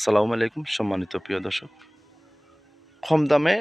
আসসালামু আলাইকুম, সম্মানিত প্রিয় দর্শক। কম দামে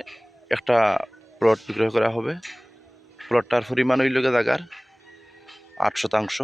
একটা প্লট বিক্রয় করা হবে। প্লটটার পরিমাণ হইল গিয়ে জায়গার আট শতাংশ।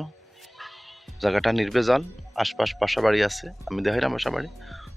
জায়গাটা নির্বেজাল, আশপাশ বাসা বাড়ি আছে। আমি দেখাইলাম বাসা বাড়ি।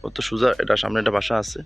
ও তো সোজা, এটা সামনে একটা বাসা আছে।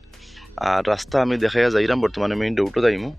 আর রাস্তা আমি দেখাইয়া যাইলাম বর্তমানে মেইন রোডও যাইমু।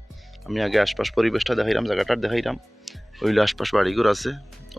আমি আগে আশপাশ পরিবেশটা দেখাইলাম জায়গাটার দেখাইলাম ওইলে আশপাশ বাড়িঘর আছে,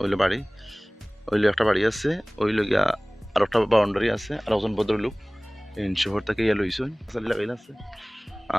ওইলে বাড়ি। ওইলে একটা বাড়ি আছে, ওইলে গিয়া আর একটা বাউন্ডারি আছে, আর একজন ভদ্রলোক। শহর থেকে ইয়ে লইছুন লাগাইল আছে।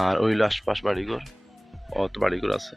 আর ওইল আশপাশ বাড়িঘর, অত বাড়িঘর আছে।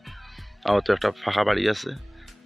আর তো একটা ফাঁকা বাড়ি আছে,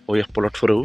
ওই এক প্লট ফরেও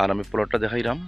আর আমি প্লটটা দেখাইলাম।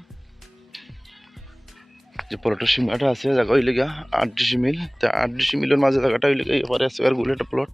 যে প্লটের সীমাটা আছে, জায়গা হইলে গিয়া আট ডিসিমিল তা আট ডিসিমিলের মাঝে জায়গাটা হইলে গিয়া এবারে আছে আরগুলো একটা প্লট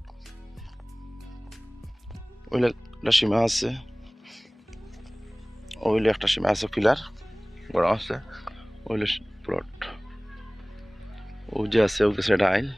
ওইলে একটা সীমা আছে। ওইলে একটা সীমা আছে পিলার বড় আছে। ওইলে প্লট ও যে আছে, ও গেছে ডাইল।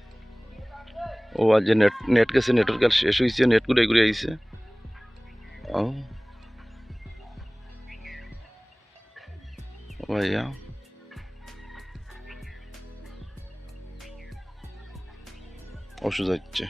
ও আজ যে নেট নেট গেছে নেটওয়ার্ক শেষ হয়েছে নেট ঘুরে ঘুরে আইছে। ও। ভাইয়া। ওষুধ হচ্ছে।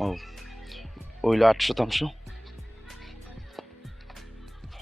ও। ওইলে আট শতাংশ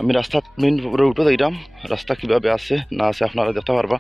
আমি রাস্তা মেইন রোডও দিলাম রাস্তা কীভাবে আছে, না আছে আপনারা দেখতে পারবা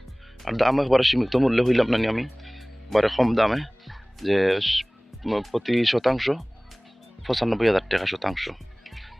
আর দাম একবারে সীমিত মূল্যে হইলাম না আমি। একবারে কম দামে, যে প্রতি শতাংশ পঁচানব্বই হাজার টাকা শতাংশ।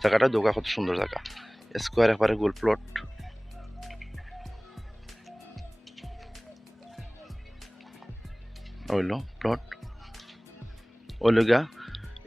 জায়গাটা দোকা কত সুন্দর জায়গা স্কোয়ার একবারে গোল প্লট হইল প্লট ওইল গা।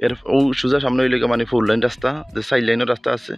এর সোজা সামনে হইলে গিয়া মানে ফোর লাইন রাস্তা যে সাইড লাইনের রাস্তা আছে।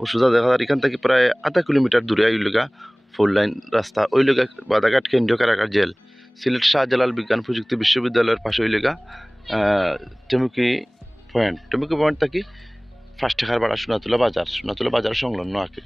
ও সোজা দেখা যায়, এখান থেকে প্রায় আধা কিলোমিটার দূরে হইল গা ফোর লাইন রাস্তা। ওই লগা বাদাঘাট কেন্দ্রীয় কারাগার জেল। সিলেট শাহজালাল বিজ্ঞান প্রযুক্তি বিশ্ববিদ্যালয়ের পাশে হইল গা টেমুকি পয়েন্ট টেমুকি পয়েন্ট থাকি ফার্স্ট টাকার ভাড়া সোনাতুলা বাজার। সোনাতুলা বাজার সংলগ্ন আঁকে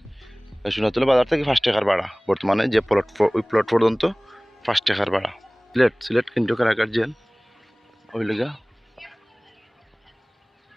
সোনাতুলা বাজার থেকে ফার্স্ট টাকার ভাড়া বর্তমানে যে প্লট ওই প্লট পর্যন্ত ফার্স্ট টাকার ভাড়া সিলেট সিলেট কেন্দ্রীয় কারাগার জেল। ওই লগা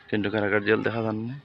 কেন্দ্রীয় কারাগার জেল দেখা যান না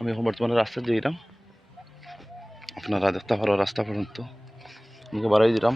আমি এখন বর্তমানে রাস্তা দিয়ে দিলাম। আপনারা দেখতে পারো রাস্তা পর্যন্ত আমাকে বাড়াই দিলাম।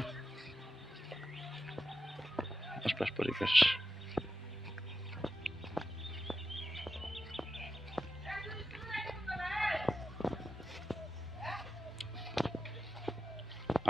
আশপাশ পরিবেশ।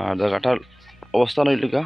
আর জায়গাটার অবস্থান গা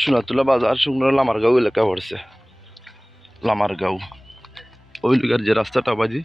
সোনাতুলা বাজার শুকনো লামারগাঁও এলাকা পড়ছে। লামারগাঁও। ওই যে রাস্তাটা বাজি,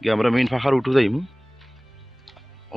গিয়ে আমরা মেইন ফাঁকার উঠে যাইমু।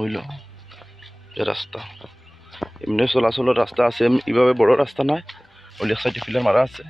ওইল যে রাস্তা। এমনি চলাচলের রাস্তা আছে এইভাবে বড় রাস্তা নাই। ওই এক সাইডে ফিলার মারা আছে।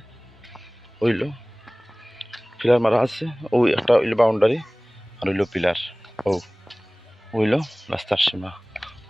ওইল ফিলার মারা আছে। ওই একটা ওইল বাউন্ডারি আর ওইল পিলার ও ওইল রাস্তার সীমা।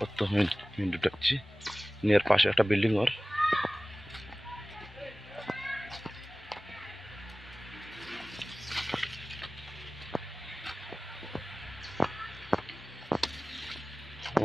কত মেন মেন ঢুকছি নিয়ার পাশে একটা বিল্ডিং ঘর।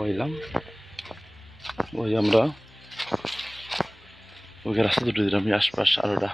ওইলাম ওই আমরা ওই রাস্তা দুটো দিলাম আশপাশ আর ওটা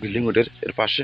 বিল্ডিং ওদের এর পাশে।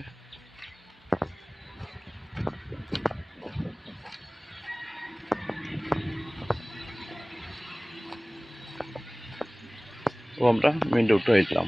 ও আমরা মেন রোডটা হয়েছিলাম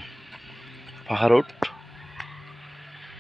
পাহাড় রোড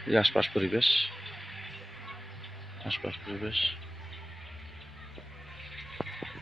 এই আশপাশ পরিবেশ। আশপাশ পরিবেশ।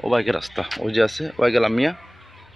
ও বাইকের রাস্তা, ওই যে আছে, ওই গেলাম মিয়া।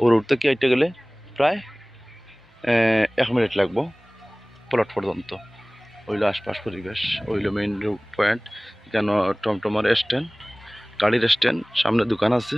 ও রোড থেকে আইতে গেলে প্রায় এক মিনিট লাগবো প্লট পর্যন্ত। ওইলো আশপাশ পরিবেশ, ওইলো মেইন রোড পয়েন্ট কেন টমটমার স্ট্যান্ড গাড়ির স্ট্যান্ড সামনে দোকান আছে।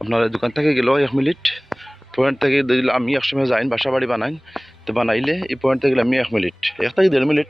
আপনার দোকান থেকে গেলেও এক মিনিট। পয়েন্ট থেকে আমি একসময় যাইন, বাসা বাড়ি বানাই তো বানাইলে এই পয়েন্ট থেকে আমি এক মিনিট। এক থেকে দেড় মিনিট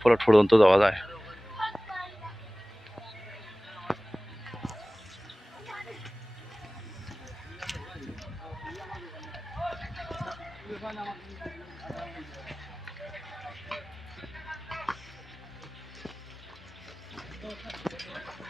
প্লট পর্যন্ত যাওয়া যায়।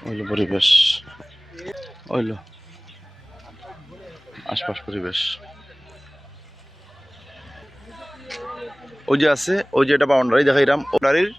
ওইলো পরিবেশ। ওইলো। আশপাশ পরিবেশ। ওই যে আছে, ওই যে এটা বাউন্ডারি দেখাইলাম। বাউন্ডারির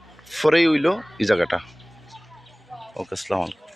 পরেই হইল এই জায়গাটা। ওকে, আসসালামু আলাইকুম।